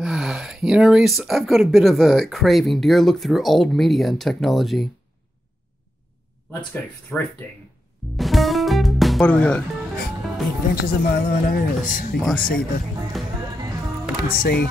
You know, Rhys, I've got a bit of a craving to go look through old media and technology. Let's go thrifting. What do we got? The Adventures of Milo and Otis. You can see the. You can see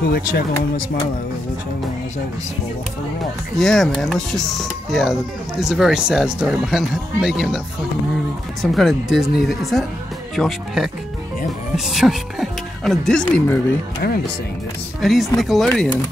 whichever one was Milo or whichever one was Otis fall off a rock. Yeah, man, let's just. Yeah, there's a very sad story behind that, making of that fucking movie. Some kind of Disney. Is that Josh Peck? Yeah, man. It's Josh Peck on a Disney movie. I remember seeing this. And he's Nickelodeon.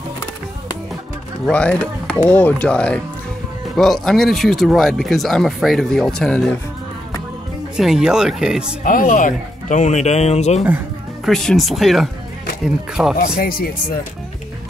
Ride or die. Well, I'm going to choose to ride because I'm afraid of the alternative. It's in a yellow case. I like Tony Danza. Christian Slater in cuffs. Oh, cuffs. Casey, it's the.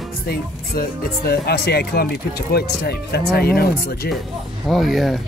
It's the, it's the it's the RCA Columbia Picture Quotes tape. That's Oh, how you know it's legit. Oh, yeah.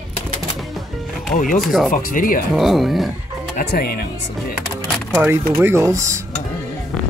Oh, yours is a Fox Video. Oh, yeah. That's how you know it's legit. Party the Wiggles. Oh,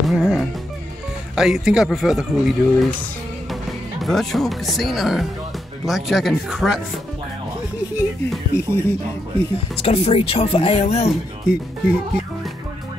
yeah. I think I prefer the Hooley Dooleys. Virtual Casino. Blackjack and crap. It's got a free trial for AOL.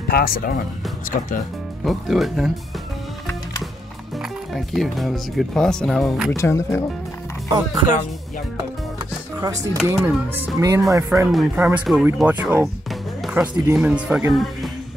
Pass it on. It's got the. Oh, do it then. Thank you. That was a good pass, and I will return the favor. Oh, crust, Young, young poker artist. Crusty Demons. Me and my friend in primary school, we'd watch all Crusty Demons fucking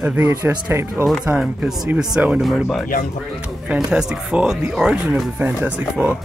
VHS tapes all the time because he was so into motorbikes. Fantastic Four, the origin of the Fantastic Four.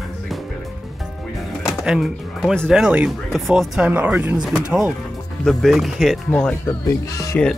And coincidentally, the fourth time the origin has been told. The big hit, more like the big shit.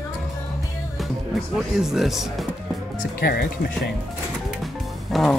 Like, what is this? It's a karaoke machine. Oh,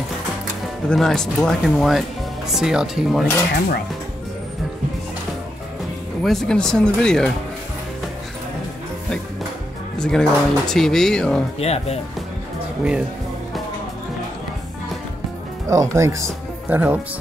with a nice black and white CRT monitor. Camera. Where's it going to send the video? Is it going to go on your TV or Yeah, I bet. weird? Oh, thanks. That helps.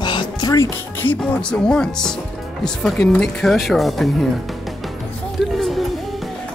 Oh, three key- keyboards at once. Is fucking Nik Kershaw up in here?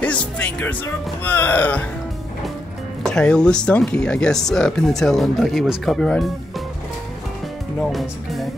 His fingers are a blur. Tailless donkey. I guess uh, Pin the Tail on Donkey was copyrighted. No one wants to connect.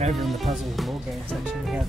Over in the puzzles and board games section, we have,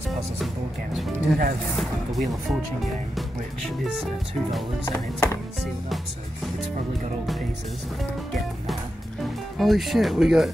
just puzzles and board games. We do have the Wheel of Fortune game, which is uh, two dollars and it's been sealed up, so it's probably got all the pieces. Get them. Holy shit, we got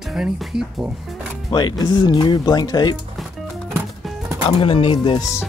tiny people. Wait, this is a new blank tape? I'm gonna need this.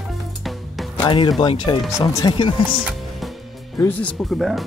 I need a blank tape, so I'm taking this. Who's this book about?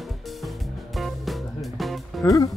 Who?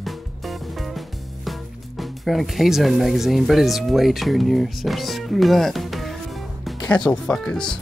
Found a K-Zone magazine, but it is way too new, so screw that. Kettle fuckers.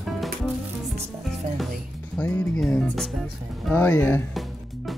It's the Spanish family. Play it again. It's the Spanish family. Oh yeah.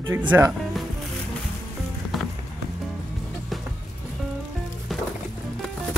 Check this out.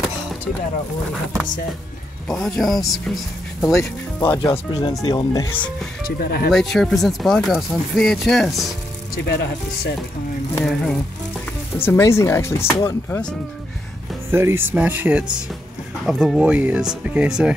Oh, too bad I already have the set. Bargearse. Pres- the late Bargearse presents the olden days. Too bad I have. Late Show presents Bargearse on VHS. Too bad I have the set at home. Yeah, huh. it's amazing. I actually saw it in person. 30 smash hits of the war years. Okay, so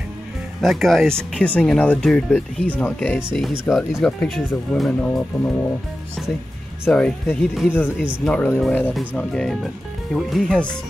that guy is kissing another dude, but he's not gay. See, he's got he's got pictures of women all up on the wall. See, sorry, he he doesn't he's not really aware that he's not gay, but he, he has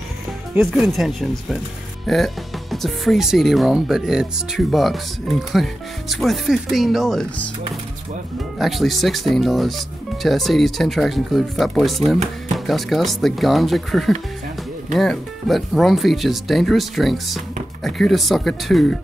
he has good intentions. But uh, it's a free CD-ROM, but it's two bucks. It include it's worth fifteen dollars. It's worth more. Actually, sixteen dollars. CD's ten tracks include Fatboy Slim, GusGus, The Ganja Kru. Sounds good. Yeah, but ROM features Dangerous Drinks, Akuta Soccer 2,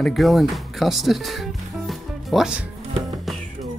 and a girl in custard. What? Sure.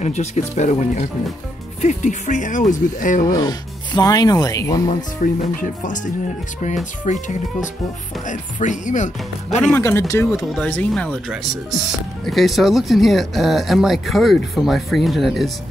And it just gets better when you open it. 50 free hours with AOL. Finally. One month's free membership, fast internet experience, free technical support, five free email. What am I going to do with all those email addresses? Okay, so I looked in here, uh, and my code for my free internet is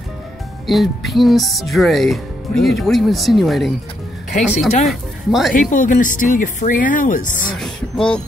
Inpinsdre. What are you? What are you insinuating? Casey, I'm- I'm- don't. my- People are going to steal your free hours. Well,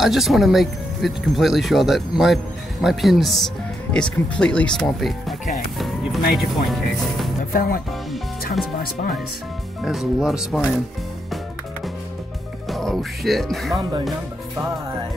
I just want to make it completely sure that my my pins is completely swampy. Okay, you've made your point, Casey. I found like tons of my spies. There's a lot of spying. Oh shit! You Mambo number five.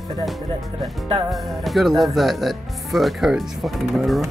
gotta love that that fur coat. It's fucking murderer.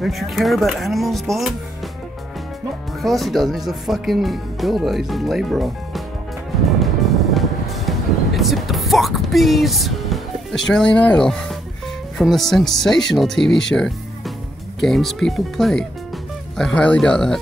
Don't you care about animals, Bob? Not Of course he doesn't. He's a fucking builder. He's a laborer. Except the fuck bees. Australian Idol, from the sensational TV show games people play. I highly doubt that.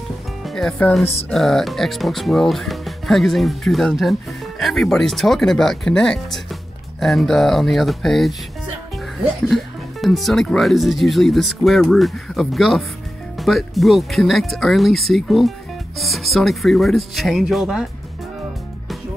Yeah, I found this uh, Xbox World magazine from 2010. Everybody's talking about Kinect. And uh, on the other page, and Sonic Riders is usually the square root of Guff. But will Kinect only sequel Sonic Free Riders change all that?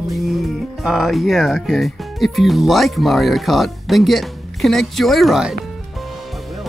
Ye- Uh, yeah, okay. If you like Mario Kart, then get Kinect Joyride.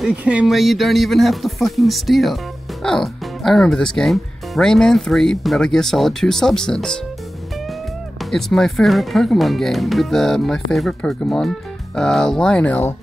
The game where you don't even have to fucking steer. Oh, I remember this game. Rayman 3 Metal Gear Solid 2 Substance. It's my favorite Pokemon game with uh, my favorite Pokemon, uh, Lionel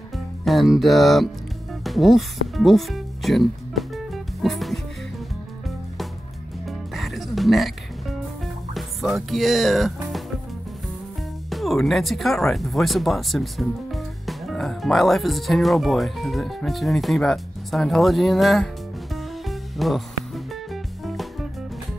and uh, Wolf Wolfjin. Wolf. That is a neck. Fuck yeah. Oh, Nancy Cartwright, the voice of Bart Simpson. Uh, my life as a 10 year old boy. Does it mention anything about Scientology in there? Oh.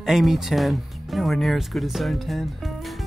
Amy 10. Nowhere near as good as Zone 10.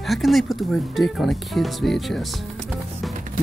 How can they put the word dick on a kid's VHS?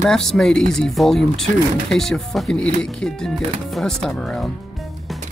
Maths Made Easy Volume 2, in case your fucking idiot kid didn't get it the first time around.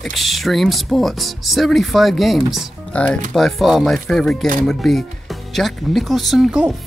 Extreme Sports, 75 games. I, by far, my favorite game would be Jack Nicholson Golf.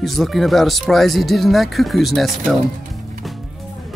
He's looking about as spry as he did in that Cuckoo's Nest film.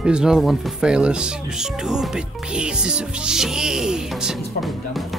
Here's another one for Phalis. You stupid pieces of shit! He's probably done that.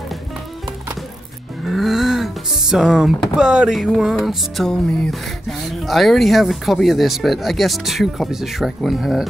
Somebody once told me. that- I already have a copy of this, but I guess two copies of Shrek wouldn't hurt.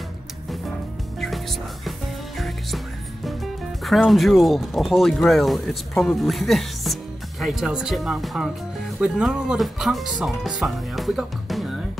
Crown Jewel or Holy Grail, it's probably this. K-Tel's Chipmunk Punk, with not a lot of punk songs, funnily enough. We got, you know,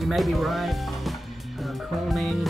You May Be Right, uh, Call Me,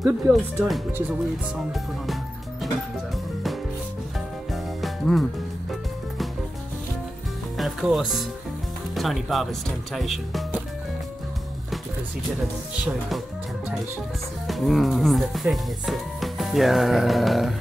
Good Girls Don't, which is a weird song to put on a children's album. And of course, Tony Barber's Temptation. Because he did a show called Temptation. It's, it's the thing, it's the... Yeah.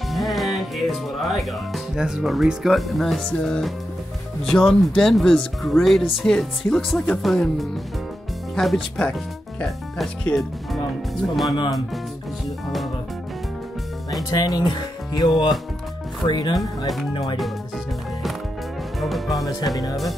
And here's what I got. This is what Rhys got. A nice uh, John Denver's greatest hits. He looks like a fucking cabbage pack cat patch kid. Mum, it's for my mum. I love her. Maintaining your freedom. I have no idea what this is going to be. Robert Palmer's Heavy Nova.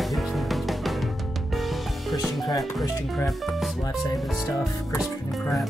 Christian crap, Christian crap, lifesaver stuff, Christian crap.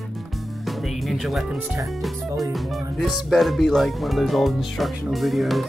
The Ninja Weapons Tactics Volume 1. This better be like one of those old instructional videos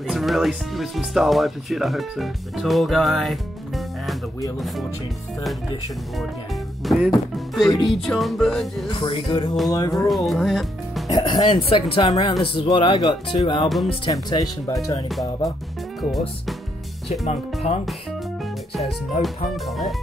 with some really with some Star Wipes and shit. I hope so. The Tour Guy. And the Wheel of Fortune 3rd Edition board game. With Baby John Burgess. Pretty good haul overall. Oh, yeah. and second time round, this is what I got. Two albums, Temptation by Tony Barber, of course. Chipmunk Punk, which has no punk on it.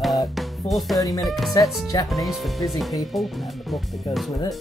Uh, four 30 minute cassettes, Japanese for busy people, and the book that goes with it.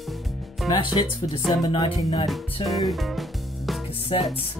Smash hits for December 1992. Cassettes,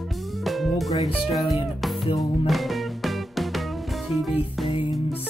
more great Australian film, TV themes,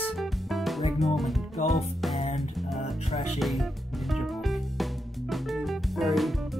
Greg Norman Golf, and uh, Trashy Ninja Book. Very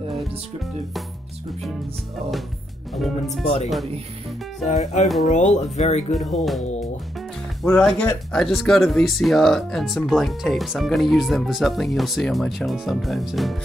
uh, descriptive descriptions of A woman's body. So overall, a very good haul. What did I get? I just got a VCR and some blank tapes. I'm going to use them for something you'll see on my channel sometime soon.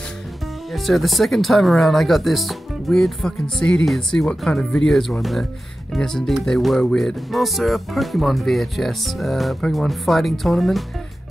Yeah, so the second time around, I got this weird fucking CD and see what kind of videos were on there. And yes, indeed, they were weird. And also a Pokemon VHS, uh, Pokemon Fighting Tournament.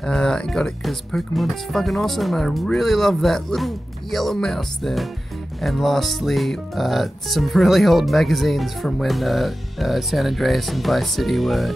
Uh, I got it because Pokemon is fucking awesome, and I really love that little yellow mouse there. And lastly, uh, some really old magazines from when uh, uh, San Andreas and Vice City were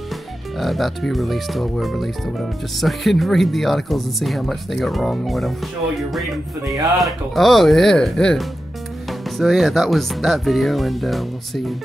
uh, about to be released or were released or whatever, just so I can read the articles and see how much they got wrong or whatever. Sure, you're reading for the article. Oh yeah, yeah. So yeah, that was that video, and uh, we'll see you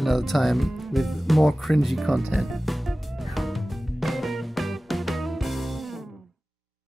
another time with more cringy content.